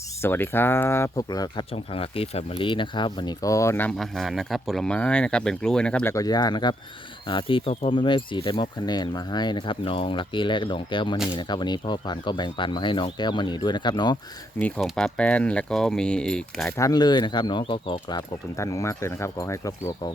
สวัสดีครับพบกับเราครับช่องพังลักกี้แฟมิลี่นะครับวันนี้ก็นำอาหารนะครับผลไม้นะครับเป็นกล้วยนะครับแล้วก็ย่านะครับที่พ่อพ่อแม่แม่สีได้มอบคะแนนมาให้นะครับน้องลักกี้และน้องแก้วมณีนะครับวันนี้พ่อผ่านก็แบ่งปันมาให้น้องแก้วมณีด้วยนะครับเนาะมีของปลาแป้นแล้วก็มีอีกหลายท่านเลยนะครับเนาะก็ขอกราบขอบคุณท่านมากๆเลยนะครับขอให้ครอบครัวของ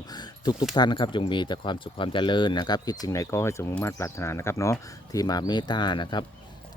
ทุก ๆท่านนะครับจงมีแต่ความสุขความเจริญนะครับคิดสิ่งไหนก็ให้สมมุ่งมั่นปรารถนานะครับเนาะที่มาเมตตานะครับ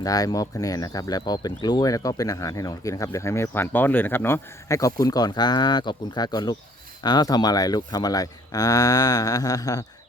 ได้มอบคะแนนนะครับ แล้วก็เป็นกล้วยแล้วก็เป็นอาหารให้น้องกินนะครับเดี๋ยวให้แม่ขวานป้อนเลยนะครับเนาะให้ขอบคุณก่อนค่ะขอบคุณค่ะก่อนลูกอ้าวทำอะไรลูกทำอะไรอ่า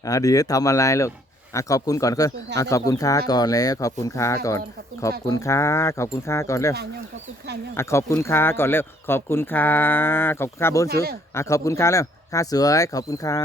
อ่าเดี๋ยวทำอะไรลูกอะขอบคุณก่อนก็อะขอบคุณค่าก่อนเลยขอบคุณค่าก่อน ขอบคุณค่าขอบคุณค่าก่อนเร็วขอบคุณค่ะอะขอบคุณค่าก่อนเร็วขอบคุณค่าขอบคุณค่าบนสูงอะขอบคุณค่าแล้วค่าสวยขอบคุณค่า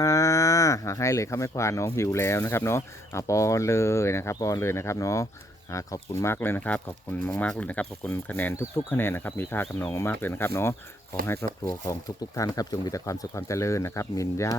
หาให้เลยครับแม่ควานน้องหิวแล้วนะครับเนาะอะปอนเลยนะครับปอนเลยนะครับเนาะอ่า ขอบคุณมากเลยนะครับ ขอบคุณมากๆเลยนะครับ ขอบคุณคะแนนทุก ๆ คะแนนนะครับ มีค่ากับน้องมากเลยนะครับเนาะ ขอให้ครอบครัวของทุก ๆ ท่านครับ จงมีแต่ความสุขความเจริญนะครับมินหญ้า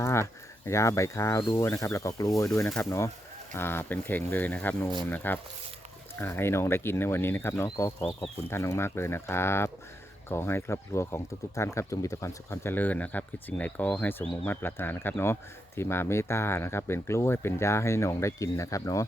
หญ้าใบข้าวด้วยนะครับ แล้วก็กล้วยด้วยนะครับเนาะ อ่า เป็นเข่งเลยนะครับนูนนะครับให้น้องได้กินในวันนี้นะครับเนาะ ก็ขอขอบคุณท่านมากๆเลยนะครับ ขอให้ครอบครัวของทุก ๆ ท่านครับจงมีแต่ความสุขความเจริญนะครับ คิดสิ่งไหนก็ให้สมมุ่งมั่นปรารถนานะครับเนาะ ที่มาเมตตานะครับ เป็นกล้วย เป็นหญ้าให้น้องได้กินนะครับเนาะ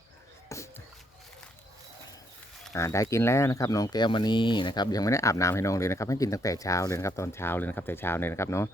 าได้กินแล้วนะครับน้องแก้วมานี่นะครับยังไม่ได้อาบน้ำให้น้องเลยนะครับให้กินตั้งแต่เช้าเลยนะครับตอนเช้าเลยนะครับแต่เช้าเลยนะครับเนาะ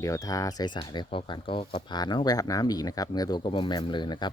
เดี๋ยวถ้าใส่สายได้พอกันก็ก็พาน้องไปอาบน้ำอีกนะครับเนื้อตัวก็มอมแมมเลยนะครับ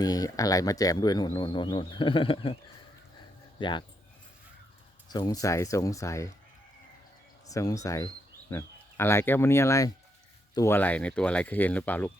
มีอะไรมาแจมด้วยนู่นนู่นนู่นนู่นอยาก สงสัยสงสัย สงสัยนะอะไรแก้วมานี่อะไร ตัวอะไรในตัวอะไรเคยเห็นหรือเปล่าลูก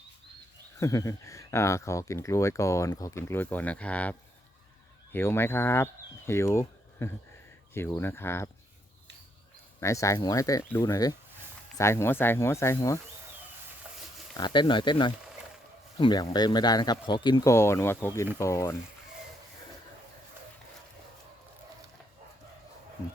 อ่าขอกินกล้วยก่อน ขอกินกล้วยก่อนนะครับ หิวไหมครับ หิว หิวนะครับ ไหนสายหัวให้เต้นดูหน่อยสิสายหัวสายหัวสายหัวอ่าเต้นหน่อยเต้นหน่อยอย่างไปไม่ได้นะครับ ขอกินก่อนว่าขอกินก่อน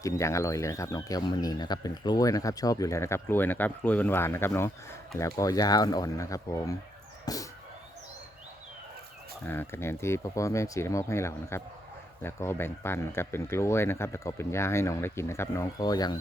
กินอย่างอร่อยเลยนะครับน้องแก้วมณีนะครับ เป็นกล้วยนะครับ ชอบอยู่แล้วนะครับ กล้วยนะครับ กล้วยหวานๆนะครับเนาะแล้วก็หญ้าอ่อนๆนะครับ ผมอ่าคะแนนที่พ่อพ่อแม่สีได้มอบให้เรานะครับ แล้วก็แบ่งปันนะครับเป็นกล้วยนะครับ แล้วก็เป็นหญ้าให้น้องได้กินนะครับ น้องก็ยัง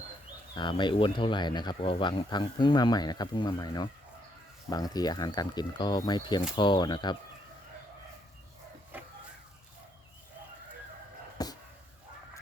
ไม่อ้วนเท่าไหร่นะครับเพราะว่าวังพังเพิ่งมาใหม่นะครับเพิ่งมาใหม่เนาะบางทีอาหารการกินก็ไม่เพียงพอนะครับ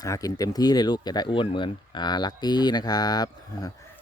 อากินเต็มที่เลยลูกจะได้อ้วนเหมือนอ่าลักกี้นะครับ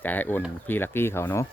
จะได้อ้วนเหมือนพี่ลักกี้เขาเนาะ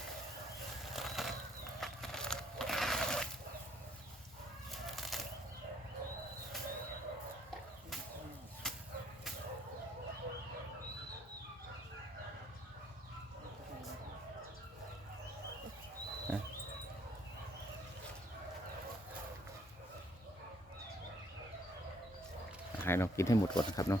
ให้น้องกินให้หมดก่อนนะครับเนาะ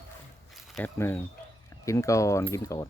แป๊บหนึ่งกินก่อนกินก่อน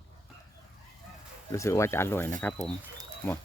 รู้สึกว่าจะอร่อยนะครับ ผมหมด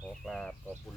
ขอกราบขอบคุณ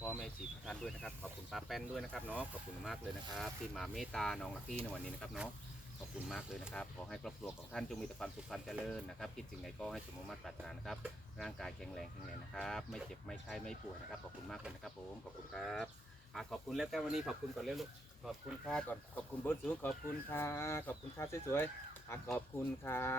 พ่อแม่จีทุกท่านด้วยนะครับ ขอบคุณป้าแป้นด้วยนะครับเนาะขอบคุณมากเลยนะครับที่มาเมตตาน้องลักกี้ในวันนี้นะครับเนาะขอบคุณมากเลยนะครับ ขอให้ครอบครัวของท่านจงมีแต่ความสุขความเจริญนะครับคิดสิ่งใดก็ให้สมมติมาตรปรารถนานะครับ ร่างกายแข็งแรงแข็งแรงนะครับไม่เจ็บไม่ไข้ไม่ป่วยนะครับขอบคุณมากเลยนะครับผมขอบคุณครับอะขอบคุณแล้วแก้ววันนี้ขอบคุณก่อนเร็วลูกขอบคุณค่าก่อนขอบคุณบนสูงขอบคุณค่ะขอบคุณค่าสวยๆอะขอบคุณครั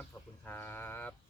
บขอบคุณครับ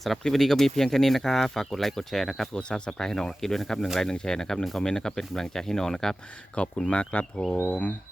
สำหรับคลิปวันนี้ก็มีเพียงแค่นี้นะครับ ฝากกดไลค์กดแชร์นะครับ กดซับสไครต์ให้น้องลักกี้ด้วยนะครับหนึ่งไลค์หนึ่งแชร์นะครับหนึ่งคอมเมนต์นะครับเป็นกำลังใจให้น้องนะครับ ขอบคุณมากครับผม